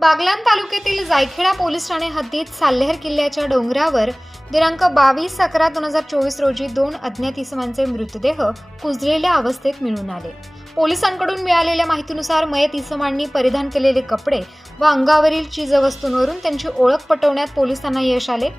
बागलाण तालुक्यातील जायखेडा पोलीस ठाणे हद्दीत साल्हेर किल्ल्याच्या डोंगरावर दिनांक बावीस अकरा दोन हजार चोवीस रोजी दोन अज्ञात इसमांचे मृतदेह कुजलेल्या अवस्थेत मिळून आले. पोलिसांकडून मिळालेल्या माहितीनुसार मयत इसमांनी परिधान केलेले कपडे व अंगावरील चीजवस्तूंवरून त्यांची ओळख पटवण्यात पोलिसांना यश आले.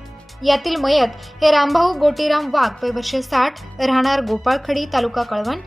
यातील मयत हे रामभाऊ गोटीराम वाघ वयवर्षे साठ राहणार गोपाळखडी तालुका कळवण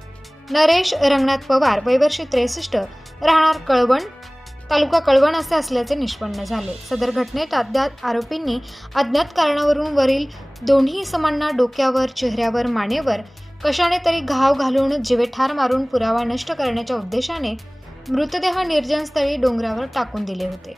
नरेश रंगनाथ पवार वयवर्षे त्रेसष्ट राहणार कळवण तालुका कळवण असे असल्याचे निष्पन्न झाले. सदर घटनेत अज्ञात आरोपींनी अज्ञात कारणावरून वरील दोन्ही समांना डोक्यावर चेहऱ्यावर मानेवर कशाने तरी घाव घालून जिवेठार मारून पुरावा नष्ट करण्याच्या उद्देशाने मृतदेह निर्जनस्थळी डोंगरावर टाकून दिले होते.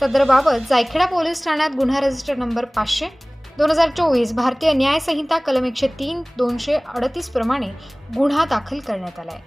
सदरबाबत जायखेडा पोलीस ठाण्यात गुन्हा रजिस्टर नंबर पाचशे दोन हजार चोवीस भारतीय न्याय संहिता कलम एकशे तीन दोनशे अडतीस प्रमाणे गुन्हा दाखल करण्यात आला आहे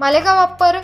मालेगाव अप्पर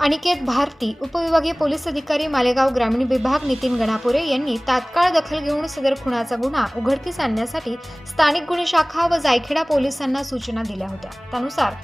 अनिकेत भारती उपविभागीय पोलीस अधिकारी मालेगाव ग्रामीण विभाग नितीन गणापुरे यांनी तात्काळ दखल घेऊन सदर खुनाचा गुन्हा उघडकीस आणण्यासाठी स्थानिक गुन्हे शाखा व जायखेडा पोलिसांना सूचना दिल्या होत्या. त्यानुसार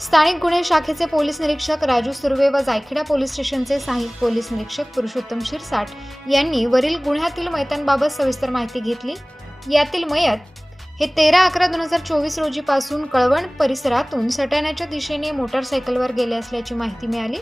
स्थानिक गुन्हे शाखेचे पोलीस निरीक्षक राजू सुर्वे व जायखेडा पोलीस स्टेशनचे सहाय्यक पोलीस निरीक्षक पुरुषोत्तम शिरसाट यांनी वरील गुन्ह्यातील मयतांबाबत सविस्तर माहिती घेतली. यातील मयत हे तेरा अकरा दोन हजार चोवीस रोजीपासून कळवण परिसरातून सटाण्याच्या दिशेने मोटारसायकलवर गेले असल्याची माहिती मिळाली.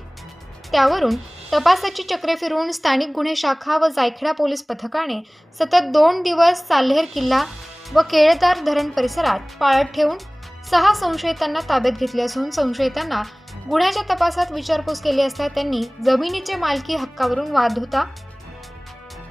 त्यावरून तपासाची चक्रे फिरवून स्थानिक गुन्हे शाखा व जायखेडा पोलीस पथकाने सतत दोन दिवस साल्हेर किल्ला व केळदार धरण परिसरात पाळत ठेवून सहा संशयितांना ताब्यात घेतले असून संशयितांना गुन्ह्याच्या तपासात विचारपूस केली असता त्यांनी जमिनीचे मालकी हक्कावरून वाद होता.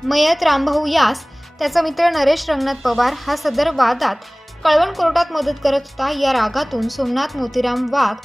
मयत रामभाऊ यास त्याचा मित्र नरेश रंगनाथ पवार हा सदर वादात कळवण कोर्टात मदत करत होता. या रागातून सोमनाथ मोतीराम वाघ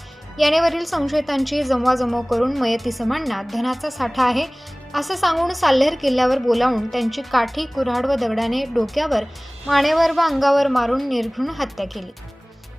यानेवरील संशयितांची जमवाजमव करून मयती इसमांना धनाचा साठा आहे असं सांगून साल्हेर किल्ल्यावर बोलावून त्यांची काठी कुऱ्हाड व दगडाने डोक्यावर मानेवर व अंगावर मारून निर्घृण हत्या केली.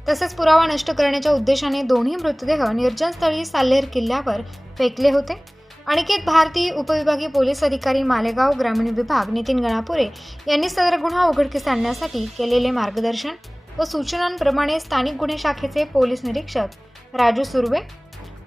तसेच पुरावा नष्ट करण्याच्या उद्देशाने दोन्ही मृतदेह निर्जनस्थळी साल्हेर किल्ल्यावर फेकले होते. अनिकेत भारती उपविभागीय पोलीस अधिकारी मालेगाव ग्रामीण विभाग नितीन गणापुरे यांनी सदर गुन्हा उघडकीस आणण्यासाठी केलेले मार्गदर्शन व सूचनांप्रमाणे स्थानिक गुन्हे शाखेचे पोलीस निरीक्षक राजू सुर्वे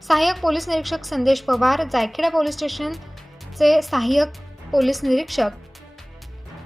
सहाय्यक पोलीस निरीक्षक संदेश पवार जायखेडा पोलीस स्टेशनचे सहाय्यक पोलीस निरीक्षक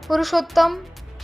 पुरुषोत्तम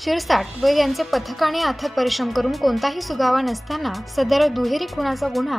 शिरसाट व यांचे पथकाने अथक परिश्रम करून कोणताही सुगावा नसताना सदर दुहेरी खुनाचा गुन्हा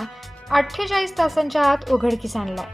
अठ्ठेचाळीस तासांच्या आत उघडकीस आणलाय.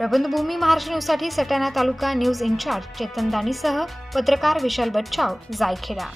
प्रबंधभूमी महाराष्ट्र न्यूजसाठी Satana taluka news in charge Chetan दानीसह पत्रकार विशाल बच्चाव जायखेडा.